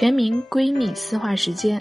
全民闺蜜私话时间，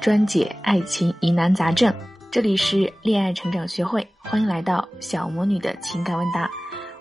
专解爱情疑难杂症。这里是恋爱成长学会，欢迎来到小魔女的情感问答。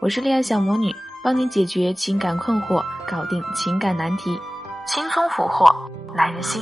我是恋爱小魔女，帮你解决情感困惑，搞定情感难题，轻松俘获男人心。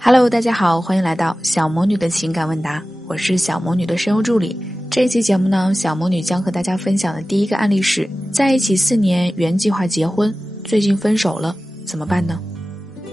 Hello，大家好，欢迎来到小魔女的情感问答，我是小魔女的声优助理。这一期节目呢，小魔女将和大家分享的第一个案例是在一起四年，原计划结婚，最近分手了，怎么办呢？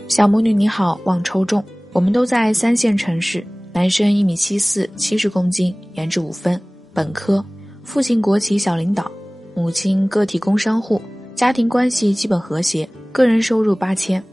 小魔女你好，望抽中。我们都在三线城市，男生一米七四，七十公斤，颜值五分，本科，父亲国企小领导，母亲个体工商户，家庭关系基本和谐，个人收入八千。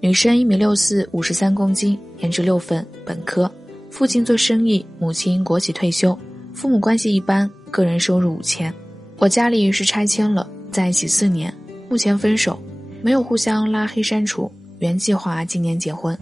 女生一米六四，五十三公斤，颜值六分，本科，父亲做生意，母亲国企退休，父母关系一般，个人收入五千。我家里是拆迁了，在一起四年，目前分手，没有互相拉黑删除，原计划今年结婚。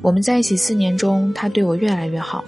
我们在一起四年中，他对我越来越好，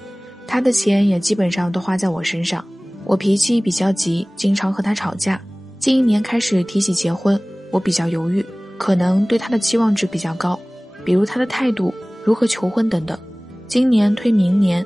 他的钱也基本上都花在我身上。我脾气比较急，经常和他吵架。近一年开始提起结婚，我比较犹豫，可能对他的期望值比较高。比如他的态度、如何求婚等等，今年推明年，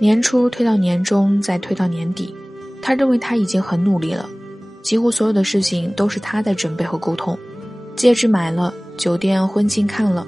年初推到年终，再推到年底。他认为他已经很努力了，几乎所有的事情都是他在准备和沟通。戒指买了，酒店婚庆看了，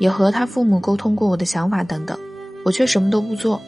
也和他父母沟通过我的想法等等，我却什么都不做。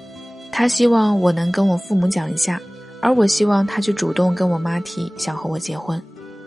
他希望我能跟我父母讲一下，而我希望他去主动跟我妈提，想和我结婚。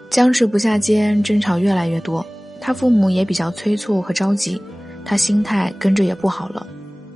僵持不下间，争吵越来越多。他父母也比较催促和着急，他心态跟着也不好了，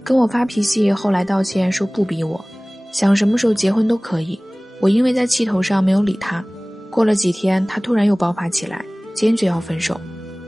跟我发脾气，后来道歉说不逼我，想什么时候结婚都可以。我因为在气头上没有理他，过了几天，他突然又爆发起来，坚决要分手。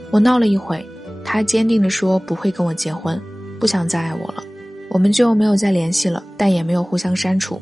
我闹了一会，他坚定地说不会跟我结婚，不想再爱我了，我们就没有再联系了，但也没有互相删除。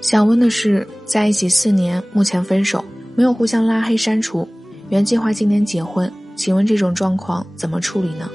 想问的是，在一起四年，目前分手，没有互相拉黑删除，原计划今年结婚。请问这种状况怎么处理呢？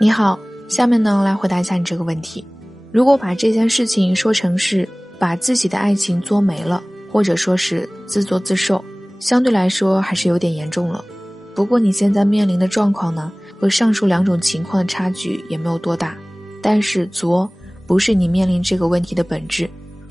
你好，下面呢来回答一下你这个问题。如果把这件事情说成是把自己的爱情作没了，或者说是自作自受，相对来说还是有点严重了。不过你现在面临的状况呢，和上述两种情况的差距也没有多大。但是作不是你面临这个问题的本质，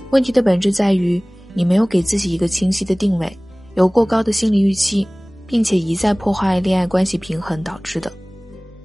问题的本质在于。你没有给自己一个清晰的定位，有过高的心理预期，并且一再破坏恋爱关系平衡导致的。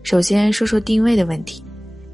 首先说说定位的问题，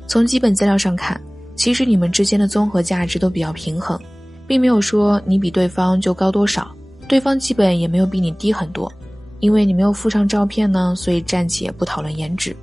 从基本资料上看，其实你们之间的综合价值都比较平衡，并没有说你比对方就高多少，对方基本也没有比你低很多。因为你没有附上照片呢，所以暂且不讨论颜值。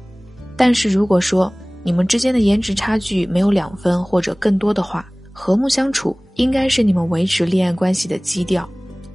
但是如果说你们之间的颜值差距没有两分或者更多的话，和睦相处应该是你们维持恋爱关系的基调，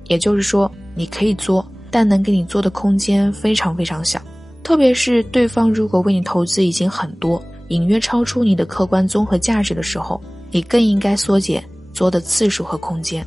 也就是说，你可以作，但能给你作的空间非常非常小。特别是对方如果为你投资已经很多，隐约超出你的客观综合价值的时候，你更应该缩减作的次数和空间。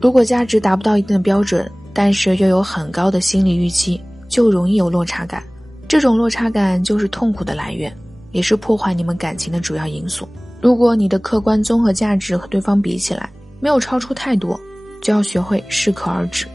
如果价值达不到一定的标准，但是又有很高的心理预期，就容易有落差感。这种落差感就是痛苦的来源，也是破坏你们感情的主要因素。如果你的客观综合价值和对方比起来没有超出太多，就要学会适可而止。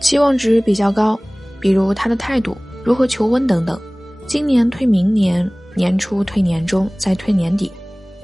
期望值比较高，比如他的态度、如何求婚等等，今年推明年，年初推年终，再推年底，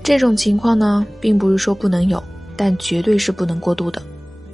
这种情况呢，并不是说不能有，但绝对是不能过度的。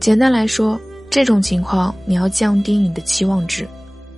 简单来说，这种情况你要降低你的期望值。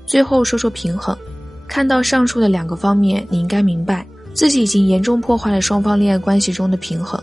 最后说说平衡，看到上述的两个方面，你应该明白。自己已经严重破坏了双方恋爱关系中的平衡，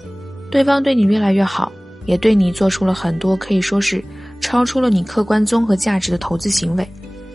对方对你越来越好，也对你做出了很多可以说是超出了你客观综合价值的投资行为，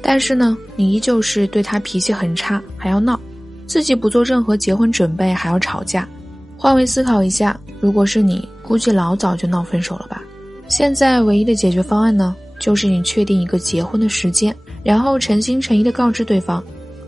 但是呢，你依旧是对他脾气很差，还要闹，自己不做任何结婚准备还要吵架。换位思考一下，如果是你，估计老早就闹分手了吧？现在唯一的解决方案呢，就是你确定一个结婚的时间，然后诚心诚意的告知对方，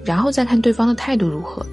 然后再看对方的态度如何。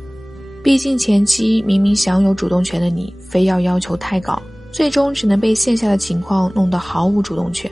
毕竟前期明明享有主动权的你，非要要求太高，最终只能被线下的情况弄得毫无主动权。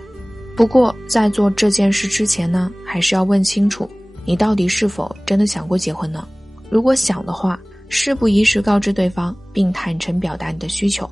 不过在做这件事之前呢，还是要问清楚，你到底是否真的想过结婚呢？如果想的话，事不宜迟告知对方，并坦诚表达你的需求；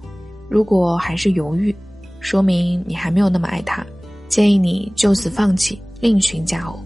如果还是犹豫，说明你还没有那么爱他，建议你就此放弃，另寻佳偶。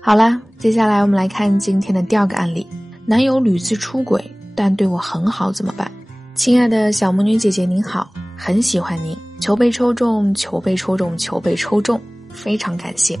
好啦，接下来我们来看今天的第二个案例：男友屡次出轨，但对我很好，怎么办？亲爱的小魔女姐姐您好，很喜欢您，求被抽中，求被抽中，求被抽中，非常感谢。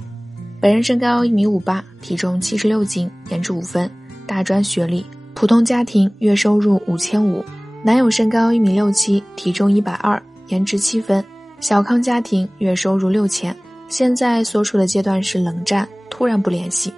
本人身高一米五八，体重七十六斤，颜值五分，大专学历，普通家庭，月收入五千五。男友身高一米六七，体重一百二，颜值七分，小康家庭，月收入六千。现在所处的阶段是冷战。突然不联系，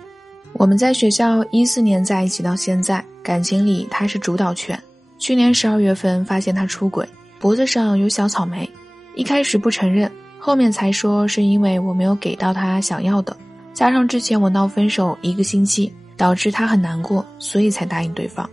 我们在学校一四年在一起到现在，感情里他是主导权。去年十二月份发现他出轨，脖子上有小草莓，一开始不承认，后面才说是因为我没有给到他想要的，加上之前我闹分手一个星期，导致他很难过，所以才答应对方。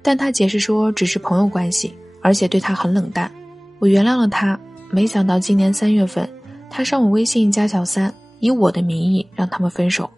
但他解释说只是朋友关系，而且对他很冷淡。我原谅了他，没想到今年三月份，他上我微信加小三。以我的名义让他们分手，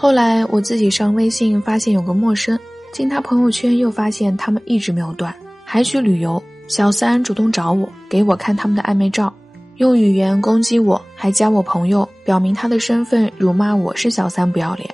后来我自己上微信发现有个陌生，进他朋友圈又发现他们一直没有断，还去旅游。小三主动找我，给我看他们的暧昧照，用语言攻击我，还加我朋友，表明他的身份，辱骂我是小三不要脸。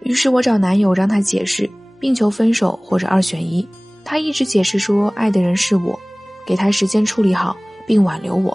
于是我找男友让他解释，并求分手或者二选一。他一直解释说爱的人是我，给他时间处理好并挽留我。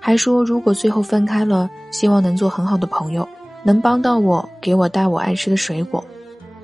还说，如果最后分开了，希望能做很好的朋友，能帮到我，给我带我爱吃的水果。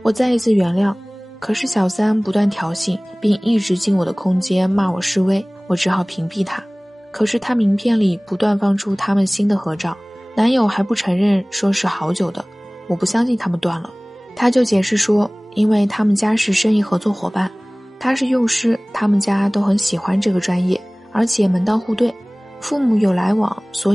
我再一次原谅。可是小三不断挑衅，并一直进我的空间骂我示威，我只好屏蔽他。可是他名片里不断放出他们新的合照，男友还不承认，说是好久的。我不相信他们断了，他就解释说，因为他们家是生意合作伙伴，他是幼师，他们家都很喜欢这个专业，而且门当户对。父母有来往，所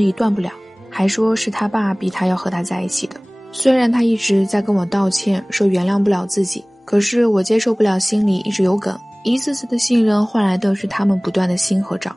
以断不了。还说是他爸逼他要和他在一起的。虽然他一直在跟我道歉，说原谅不了自己，可是我接受不了，心里一直有梗。一次次的信任换来的是他们不断的新合照。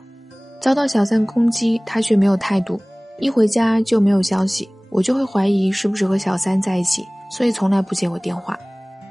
遭到小三攻击，他却没有态度，一回家就没有消息，我就会怀疑是不是和小三在一起，所以从来不接我电话。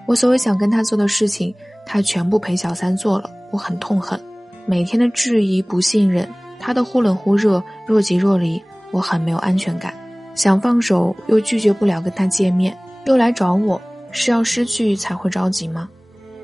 我所有想跟他做的事情，他全部陪小三做了，我很痛恨，每天的质疑不信任。他的忽冷忽热，若即若离，我很没有安全感。想放手，又拒绝不了跟他见面，又来找我，是要失去才会着急吗？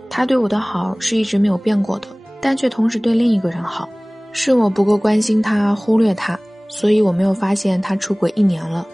他对我的好是一直没有变过的，但却同时对另一个人好。是我不够关心他，忽略他，所以我没有发现他出轨一年了。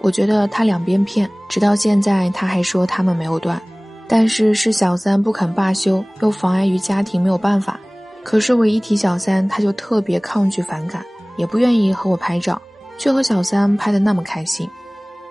我觉得他两边骗，直到现在他还说他们没有断，但是是小三不肯罢休，又妨碍于家庭，没有办法。可是我一提小三，他就特别抗拒、反感，也不愿意和我拍照，却和小三拍的那么开心，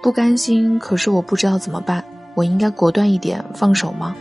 不甘心。可是我不知道怎么办，我应该果断一点放手吗？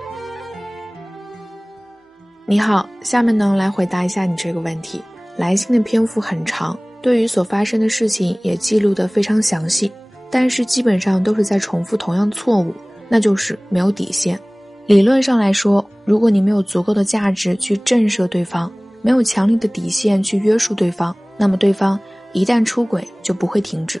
你好，下面呢来回答一下你这个问题。来信的篇幅很长，对于所发生的事情也记录的非常详细，但是基本上都是在重复同样错误，那就是没有底线。理论上来说，如果你没有足够的价值去震慑对方，没有强力的底线去约束对方，那么对方一旦出轨就不会停止。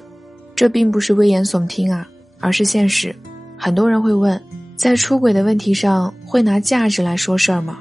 这并不是危言耸听啊，而是现实。很多人会问，在出轨的问题上会拿价值来说事儿吗？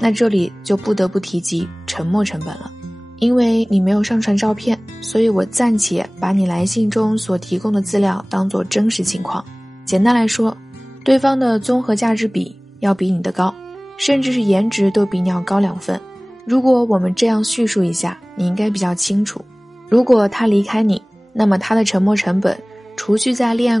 那这里就不得不提及沉默成本了。因为你没有上传照片，所以我暂且把你来信中所提供的资料当做真实情况。简单来说。对方的综合价值比要比你的高，甚至是颜值都比你要高两分。如果我们这样叙述一下，你应该比较清楚。如果他离开你，那么他的沉默成本，除去在恋爱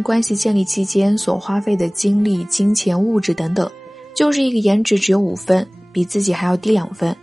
关系建立期间所花费的精力、金钱、物质等等，就是一个颜值只有五分，比自己还要低两分，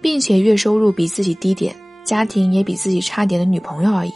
并且月收入比自己低点，家庭也比自己差点的女朋友而已。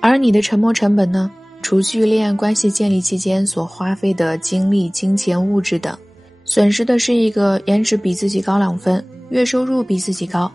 而你的沉默成本呢？除去恋爱关系建立期间所花费的精力、金钱、物质等，损失的是一个颜值比自己高两分、月收入比自己高，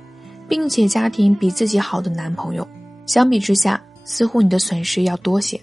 并且家庭比自己好的男朋友。相比之下，似乎你的损失要多些。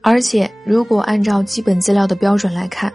而且，如果按照基本资料的标准来看，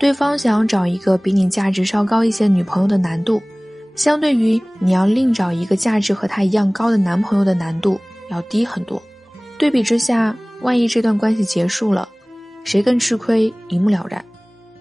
对方想要找一个比你价值稍高一些女朋友的难度，相对于你要另找一个价值和他一样高的男朋友的难度要低很多。对比之下。万一这段关系结束了，谁更吃亏一目了然。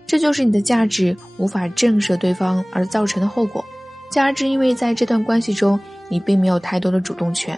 这就是你的价值无法震慑对方而造成的后果。加之因为在这段关系中你并没有太多的主动权，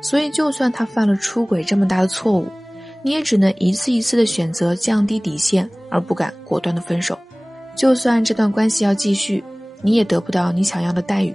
所以就算他犯了出轨这么大的错误，你也只能一次一次的选择降低底线，而不敢果断的分手。就算这段关系要继续，你也得不到你想要的待遇。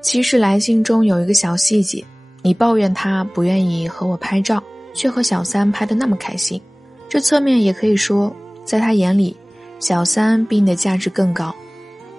其实来信中有一个小细节，你抱怨他不愿意和我拍照，却和小三拍的那么开心，这侧面也可以说，在他眼里。小三比你的价值更高，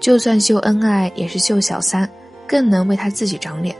就算秀恩爱也是秀小三，更能为他自己长脸。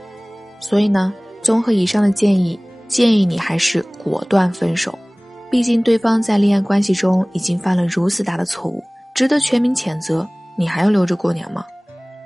所以呢，综合以上的建议，建议你还是果断分手。毕竟对方在恋爱关系中已经犯了如此大的错误，值得全民谴责。你还要留着过年吗？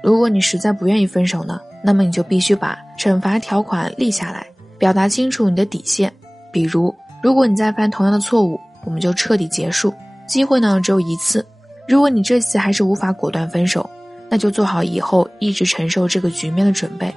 如果你实在不愿意分手呢，那么你就必须把惩罚条款立下来，表达清楚你的底线。比如，如果你再犯同样的错误，我们就彻底结束。机会呢只有一次，如果你这次还是无法果断分手，那就做好以后一直承受这个局面的准备。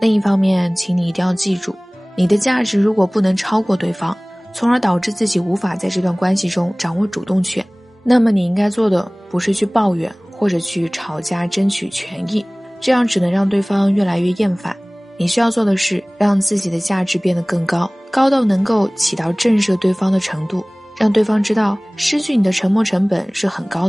另一方面，请你一定要记住，你的价值如果不能超过对方，从而导致自己无法在这段关系中掌握主动权，那么你应该做的不是去抱怨或者去吵架争取权益，这样只能让对方越来越厌烦。你需要做的是让自己的价值变得更高，高到能够起到震慑对方的程度。让对方知道失去你的沉默成本是很高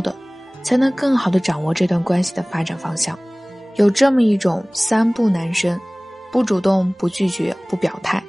的，才能更好的掌握这段关系的发展方向。有这么一种三不男生：不主动、不拒绝、不表态。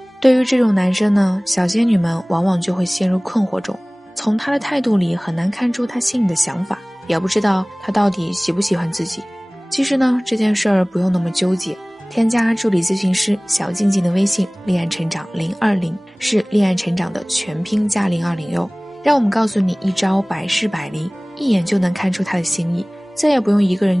对于这种男生呢，小仙女们往往就会陷入困惑中，从他的态度里很难看出他心里的想法，也不知道他到底喜不喜欢自己。其实呢，这件事儿不用那么纠结。添加助理咨询师小静静的微信“恋爱成长零二零”，是恋爱成长的全拼加零二零哟。让我们告诉你一招百试百灵，一眼就能看出他的心意，再也不用一个人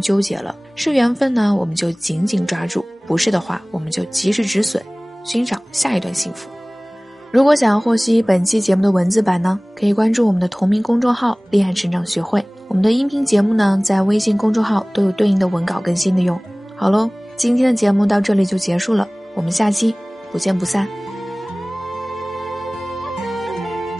纠结了。是缘分呢，我们就紧紧抓住；不是的话，我们就及时止损，寻找下一段幸福。如果想要获悉本期节目的文字版呢，可以关注我们的同名公众号“恋爱成长学会”。我们的音频节目呢，在微信公众号都有对应的文稿更新的哟。好喽。今天的节目到这里就结束了，我们下期不见不散。